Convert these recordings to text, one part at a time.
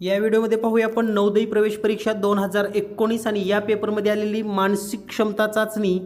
या व्हिडिओमध्ये पाहूया आपण नवोदय प्रवेश परीक्षा दोन हजार एकोणीस आणि या पेपरमध्ये आलेली मानसिक क्षमता चाचणी.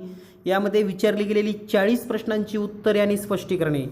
यामध्ये विचारली गेलेली चाळीस प्रश्नांची उत्तरे आणि स्पष्टीकरणे.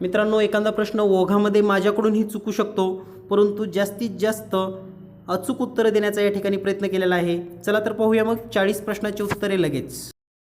मित्रांनो एखादा प्रश्न ओघामध्ये माझ्याकडूनही चुकू शकतो परंतु जास्तीत जास्त अचूक उत्तरं देण्याचा या ठिकाणी प्रयत्न केलेला आहे. चला तर पाहूया मग चाळीस प्रश्नाची उत्तरे लगेच.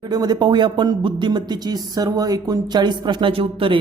व्हिडिओमध्ये पाहूया आपण बुद्धिमत्तेची सर्व एकूण चाळीस प्रश्नाची उत्तरे.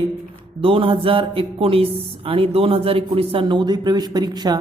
दोन हजार एकोणीस आणि दोन हजार एकोणीसचा नवोदय प्रवेश परीक्षा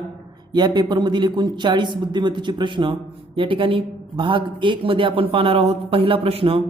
या पेपरमधील एकूण चाळीस बुद्धिमत्तेचे प्रश्न या ठिकाणी भाग एकमध्ये आपण पाहणार आहोत. पहिला प्रश्न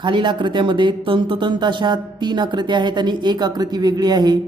खालील आकृत्यामध्ये तंतोतंत अशा तीन आकृत्या आहेत आणि एक आकृती वेगळी आहे.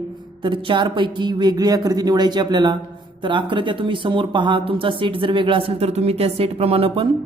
तर चारपैकी वेगळी आकृती निवडायची आपल्याला. तर आकृत्या तुम्ही समोर पहा. तुमचा सेट जर वेगळा असेल तर तुम्ही त्या सेटप्रमाणे पण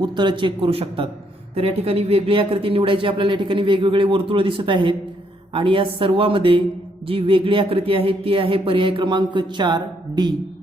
उत्तरं चेक करू शकतात. तर या ठिकाणी वेगळी आकृती निवडायची आपल्याला या ठिकाणी वेगवेगळे वर्तुळ दिसत आहेत. आणि या सर्वामध्ये जी वेगळी आकृती आहे ती आहे पर्याय क्रमांक चार डी.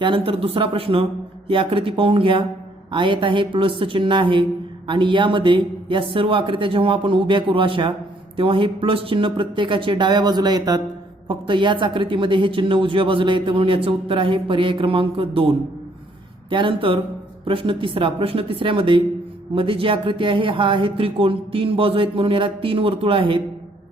त्यानंतर दुसरा प्रश्न ही आकृती पाहून घ्या. आयत आहे प्लसचं चिन्ह आहे आणि यामध्ये या सर्व आकृत्या जेव्हा आपण उभ्या करू अशा तेव्हा हे प्लस चिन्ह प्रत्येकाचे डाव्या बाजूला येतात. फक्त याच आकृतीमध्ये हे चिन्ह उजव्या बाजूला येतं म्हणून याचं उत्तर आहे पर्याय क्रमांक दोन. त्यानंतर प्रश्न तिसरा. प्रश्न तिसऱ्यामध्ये मध्ये जी आकृती आहे हा आहे त्रिकोण. तीन बाजू आहेत म्हणून याला तीन वर्तुळ आहेत.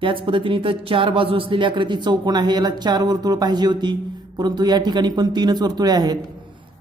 त्याच पद्धतीने इथं चार बाजू असलेली आकृती चौकोन आहे. याला चार वर्तुळ पाहिजे होती. परंतु या ठिकाणी पण तीनच वर्तुळे आहेत.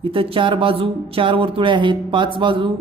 इथं चार बाजू चार वर्तुळे आहेत. पाच बाजू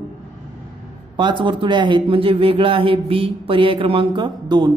पाच वर्तुळे आहेत. म्हणजे वेगळा आहे बी पर्याय क्रमांक दोन.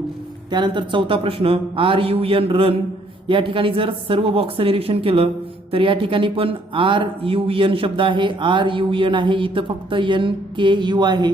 त्यानंतर चौथा प्रश्न आर यू एन रन या ठिकाणी जर सर्व बॉक्सचं निरीक्षण केलं तर या ठिकाणी पण आर यू एन शब्द आहे. आर यू एन आहे. इथं फक्त एन के यू आहे.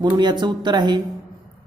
म्हणून याचं उत्तर आहे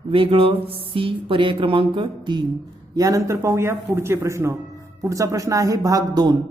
वेगळं सी पर्याय क्रमांक तीन. यानंतर पाहूया पुढचे प्रश्न. पुढचा प्रश्न आहे भाग दोन.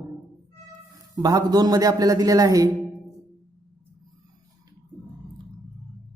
भाग दोन मध्ये आपल्याला दिलेला आहे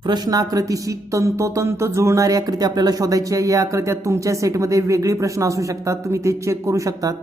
प्रश्न आकृतीशी तंतोतंत जुळणारी आकृती आपल्याला शोधायची आहे. या आकृत्यात तुमच्या सेटमध्ये वेगळे प्रश्न असू शकतात. तुम्ही ते चेक करू शकतात.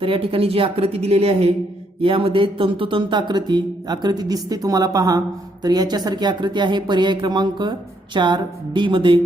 तर या ठिकाणी जी आकृती दिलेली आहे यामध्ये तंतोतंत आकृती आकृती दिसते तुम्हाला पहा. तर याच्यासारखी आकृती आहे पर्याय क्रमांक चार डी मध्ये.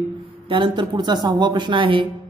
त्यानंतर पुढचा सहावा प्रश्न आहे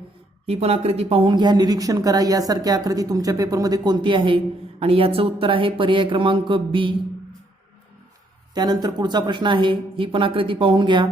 ती पण आकृती पाहून घ्या निरीक्षण करा. यासारखी आकृती तुमच्या पेपरमध्ये कोणती आहे? आणि याचं उत्तर आहे पर्याय क्रमांक बी. त्यानंतर पुढचा प्रश्न आहे ही पण आकृती पाहून घ्या.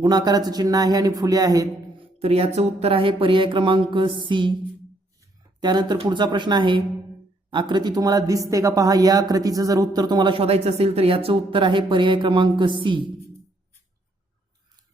गुणाकाराचं चिन्ह आहे आणि फुले आहेत. तर याचं उत्तर आहे पर्याय क्रमांक सी. त्यानंतर पुढचा प्रश्न आहे आकृती तुम्हाला दिसते का? पहा या आकृतीचं जर उत्तर तुम्हाला शोधायचं असेल तर याचं उत्तर आहे पर्याय क्रमांक सी.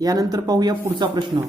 यानंतर पाहूया पुढचा प्रश्न.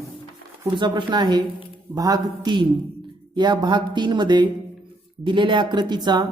पुढचा प्रश्न आहे भाग तीन. या भाग तीनमध्ये दिलेल्या आकृतीचा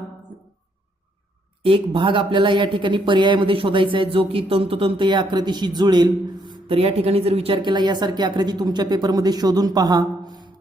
एक भाग आपल्याला या ठिकाणी पर्यायामध्ये शोधायचा आहे जो की तंतोतंत या आकृतीशी जुळेल. तर या ठिकाणी जर विचार केला यासारखी आकृती तुमच्या पेपरमध्ये शोधून पहा.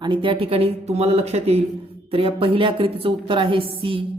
आणि त्या ठिकाणी तुम्हाला लक्षात येईल. तर या पहिल्या आकृतीचं उत्तर आहे सी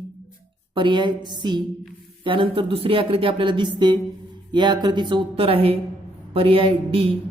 पर्याय सी. त्यानंतर दुसरी आकृती आपल्याला दिसते. या आकृतीचं उत्तर आहे पर्याय डी.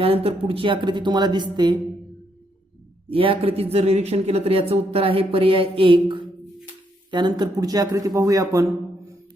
त्यानंतर पुढची आकृती तुम्हाला दिसते. या आकृतीत जर निरीक्षण केलं तर याचं उत्तर आहे पर्याय एक. त्यानंतर पुढची आकृती पाहूया आपण.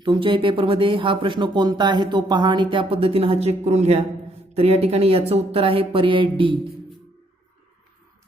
तुमच्याही पेपरमध्ये हा प्रश्न कोणता आहे तो पहा आणि त्या पद्धतीने हा चेक करून घ्या. तर या ठिकाणी याचं उत्तर आहे पर्याय डी.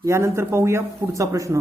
यानंतर पाहूया पुढचा प्रश्न.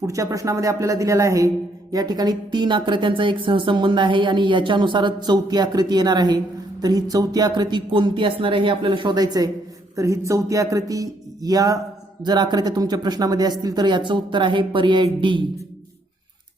पुढच्या प्रश्नामध्ये आपल्याला दिलेला आहे या ठिकाणी तीन आकृत्यांचा एक सहसंबंध आहे आणि याच्यानुसारच चौथी आकृती येणार आहे. तर ही चौथी आकृती कोणती असणार आहे हे आपल्याला शोधायचं आहे तर ही चौथी आकृती या जर आकृत्या तुमच्या प्रश्नामध्ये असतील तर याचं उत्तर आहे पर्याय डी.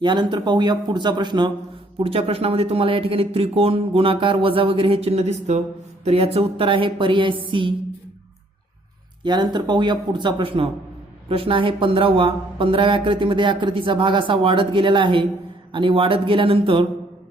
यानंतर पाहूया पुढचा प्रश्न. पुढच्या प्रश्नामध्ये तुम्हाला या ठिकाणी त्रिकोण गुणाकार वजा वगैरे हे चिन्ह दिसतं. तर याचं उत्तर आहे पर्याय सी. यानंतर पाहूया पुढचा प्रश्न. प्रश्न आहे पंधरावा. पंधराव्या आकृतीमध्ये आकृतीचा भाग असा वाढत गेलेला आहे आणि वाढत गेल्यानंतर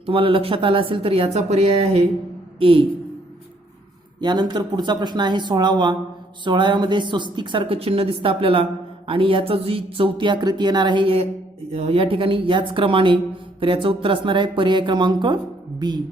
तुम्हाला लक्षात आलं असेल तर याचा पर्याय आहे ए. यानंतर पुढचा प्रश्न आहे सोळावा. सोळाव्यामध्ये स्वस्तिक सारखं चिन्ह दिसतं आपल्याला. आणि याचं जी चौथी आकृती येणार आहे या- या ठिकाणी याच क्रमाने तर याचं उत्तर असणार आहे पर्याय क्रमांक बी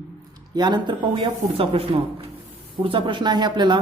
यानंतर पाहूया पुढचा प्रश्न. पुढचा प्रश्न आहे आपल्याला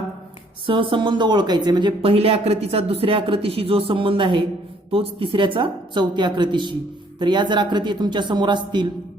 सहसंबंध ओळखायचे म्हणजे पहिल्या आकृतीचा दुसऱ्या आकृतीशी जो संबंध आहे तोच तिसऱ्याचा चौथ्या आकृतीशी. तर या जर आकृती तुमच्यासमोर असतील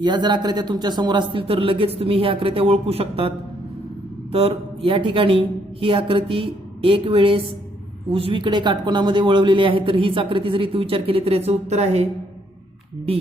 या जर आकृत्या तुमच्यासमोर असतील तर लगेच तुम्ही ही आकृत्या ओळखू शकतात. तर या ठिकाणी ही आकृती एक वेळेस उजवीकडे काटकोणामध्ये वळवलेली आहे तर हीच आकृती जरी तू विचार केली तर याचं उत्तर आहे डी.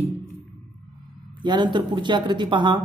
यानंतर पुढची आकृती पहा.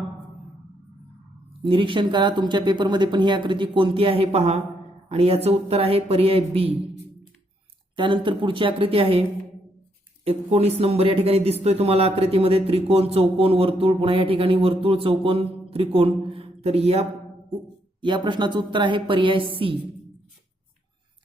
निरीक्षण करा तुमच्या पेपरमध्ये पण ही आकृती कोणती आहे पहा. आणि याचं उत्तर आहे पर्याय बी. त्यानंतर पुढची आकृती आहे एकोणीस नंबर या ठिकाणी दिसतोय तुम्हाला आकृतीमध्ये. त्रिकोण चौकोन वर्तुळ. पुन्हा या ठिकाणी वर्तुळ चौकोन त्रिकोण. तर या या प्रश्नाचं उत्तर आहे पर्याय सी.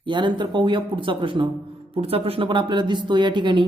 यानंतर पाहूया पुढचा प्रश्न. पुढचा प्रश्न पण आपल्याला दिसतो या ठिकाणी.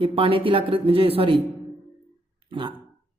हे पाण्यातील आकृती म्हणजे सॉरी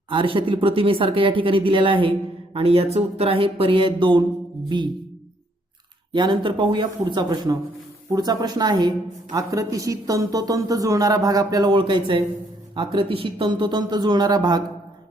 आरशातील प्रतिमेसारखं या ठिकाणी दिलेलं आहे. आणि याचं उत्तर आहे पर्याय दोन बी. यानंतर पाहूया पुढचा प्रश्न. पुढचा प्रश्न आहे आकृतीशी तंतोतंत जुळणारा भाग आपल्याला ओळखायचा आहे आकृतीशी तंतोतंत जुळणारा भाग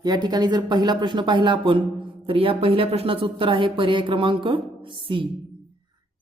या ठिकाणी जर पहिला प्रश्न पाहिला आपण तर या पहिल्या प्रश्नाचं उत्तर आहे पर्याय क्रमांक सी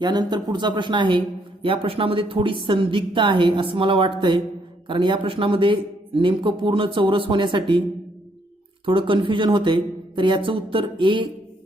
यानंतर पुढचा प्रश्न आहे या प्रश्नामध्ये थोडी संदिग्ध आहे असं मला वाटतंय कारण या प्रश्नामध्ये नेमकं पूर्ण चौरस होण्यासाठी थोडं कन्फ्युजन होते तर याचं उत्तर ए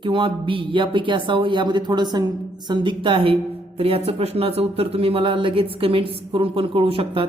किंवा बी यापैकी असावं यामध्ये थोडं सं संदिग्ध आहे. तर याचं प्रश्नाचं उत्तर तुम्ही मला लगेच कमेंट्स करून पण कळू शकतात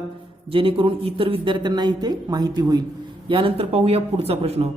जेणेकरून इतर विद्यार्थ्यांना इथे माहिती होईल. यानंतर पाहूया पुढचा प्रश्न.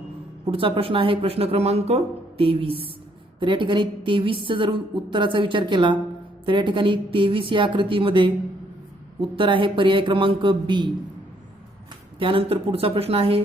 पुढचा प्रश्न आहे प्रश्न क्रमांक तेवीस. तर या ठिकाणी तेवीसचं जर उत्तराचा विचार केला तर या ठिकाणी तेवीस या आकृतीमध्ये उत्तर आहे पर्याय क्रमांक बी. त्यानंतर पुढचा प्रश्न आहे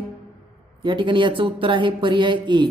या ठिकाणी याचं उत्तर आहे पर्याय ए.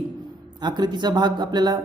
आकृतीचा भाग आपल्याला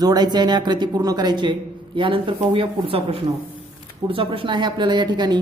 जोडायचा आहे आणि आकृती पूर्ण करायची आहे. यानंतर पाहूया पुढचा प्रश्न. पुढचा प्रश्न आहे आपल्याला या ठिकाणी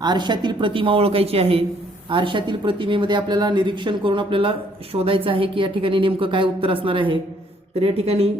आरशातील प्रतिमा ओळखायची आहे. आरशातील प्रतिमेमध्ये आपल्याला निरीक्षण करून आपल्याला शोधायचं आहे की या ठिकाणी नेमकं काय उत्तर असणार आहे. तर या ठिकाणी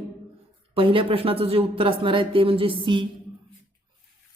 पहिल्या प्रश्नाचं जे उत्तर असणार आहे ते म्हणजे सी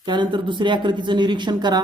त्यानंतर दुसऱ्या आकृतीचं निरीक्षण करा.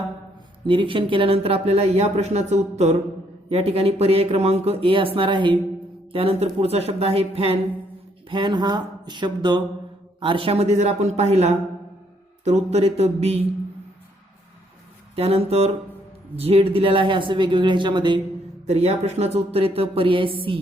निरीक्षण केल्यानंतर आपल्याला या प्रश्नाचं उत्तर या ठिकाणी पर्याय क्रमांक ए असणार आहे. त्यानंतर पुढचा शब्द आहे फॅन फॅन हा शब्द. आरशामध्ये जर आपण पाहिला तर उत्तर येतं बी त्यानंतर झेड दिलेला आहे असं वेगवेगळ्या ह्याच्यामध्ये. तर या प्रश्नाचं उत्तर येतं पर्याय सी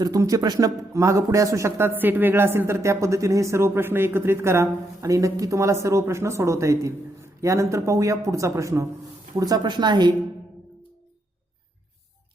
तर तुमचे प्रश्न मागं पुढे असू शकतात. सेट वेगळा असेल तर त्या पद्धतीने हे सर्व प्रश्न एकत्रित करा आणि नक्की तुम्हाला सर्व प्रश्न सोडवता येतील. यानंतर पाहूया पुढचा प्रश्न. पुढचा प्रश्न आहे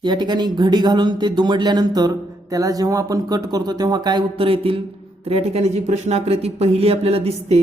या ठिकाणी घडी घालून ते दुमडल्यानंतर त्याला जेव्हा आपण कट करतो तेव्हा काय उत्तर येतील? तर या ठिकाणी जी प्रश्न आकृती पहिली आपल्याला दिसते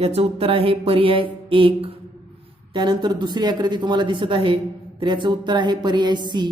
याचं उत्तर आहे पर्याय एक. त्यानंतर दुसरी आकृती तुम्हाला दिसत आहे तर याचं उत्तर आहे पर्याय सी.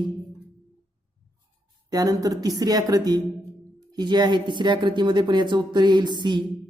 त्यानंतर तिसरी आकृती ही जी आहे तिसऱ्या आकृतीमध्ये पण याचं उत्तर येईल सी.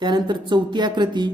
त्यानंतर चौथी आकृती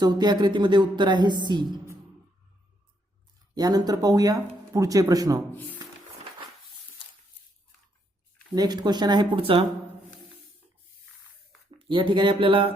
चौथी आकृतीमध्ये उत्तर आहे सी. यानंतर पाहूया पुढचे प्रश्न. नेक्स्ट क्वेश्चन आहे पुढचा. या ठिकाणी आपल्याला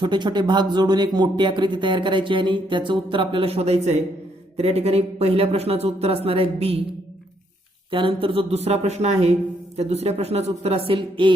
छोटे छोटे भाग जोडून एक मोठी आकृती तयार करायची आहे आणि त्याचं उत्तर आपल्याला शोधायचं आहे तर या ठिकाणी पहिल्या प्रश्नाचं उत्तर असणार आहे बी त्यानंतर जो दुसरा प्रश्न आहे त्या दुसऱ्या प्रश्नाचं उत्तर असेल ए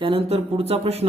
त्यानंतर पुढचा प्रश्न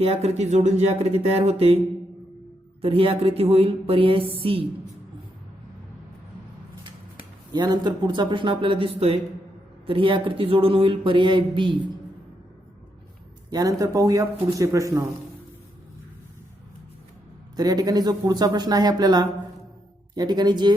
ही आकृती जोडून जी आकृती तयार होते तर ही आकृती होईल पर्याय सी यानंतर पुढचा प्रश्न आपल्याला दिसतोय तर ही आकृती जोडून होईल पर्याय बी यानंतर पाहूया पुढचे प्रश्न. तर या ठिकाणी जो पुढचा प्रश्न आहे आपल्याला या ठिकाणी जे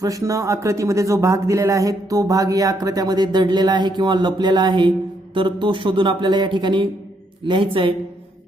प्रश्न आकृतीमध्ये जो भाग दिलेला आहे तो भाग या आकृत्यामध्ये दडलेला आहे किंवा लपलेला आहे तर तो शोधून आपल्याला या ठिकाणी लिहायचा आहे.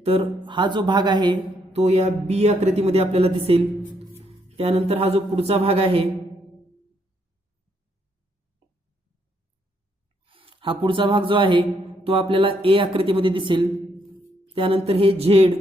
तर हा जो भाग आहे तो या बी आकृतीमध्ये आपल्याला दिसेल. त्यानंतर हा जो पुढचा भाग आहे हा पुढचा भाग जो आहे तो आपल्याला ए आकृतीमध्ये दिसेल. त्यानंतर हे झेड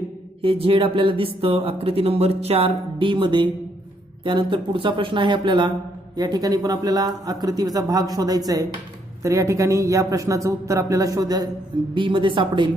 हे झेड आपल्याला दिसतं आकृती नंबर चार डी मध्ये. त्यानंतर पुढचा प्रश्न आहे आपल्याला. या ठिकाणी पण आपल्याला आकृतीचा भाग शोधायचा आहे. तर या ठिकाणी या प्रश्नाचं उत्तर आपल्याला शोधा बी मध्ये सापडेल.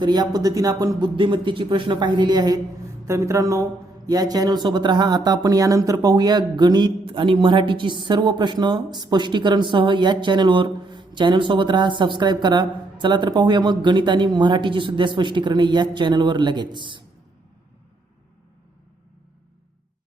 तर या पद्धतीनं आपण बुद्धिमत्तेची प्रश्न पाहिलेली आहेत. तर मित्रांनो या चॅनल सोबत राहा. आता आपण यानंतर पाहूया गणित आणि मराठीची सर्व प्रश्न स्पष्टीकरणसह याच चॅनलवर चॅनलसोबत राहा सबस्क्राईब करा. चला तर पाहूया मग गणित आणि मराठीची सुद्धा स्पष्टीकरणे याच चॅनलवर लगेच.